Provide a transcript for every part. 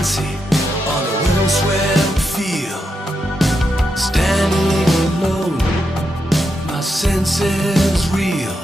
fancy on a windswept field. Standing alone, my senses reel.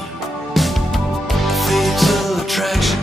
Fatal attraction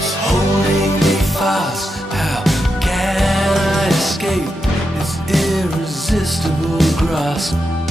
is holding me fast. How can I escape this irresistible grasp?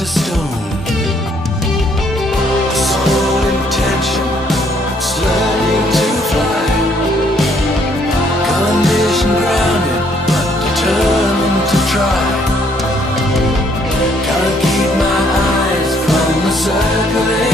to stone. Sole intention learning to fly. Condition grounded, but determined to try. Gotta keep my eyes from the circling.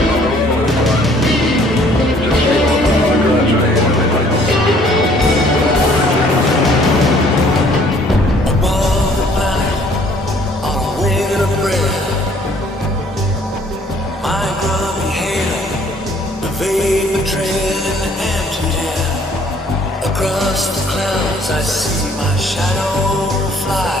vapor trail in the empty air. Across the clouds I see my shadow fly.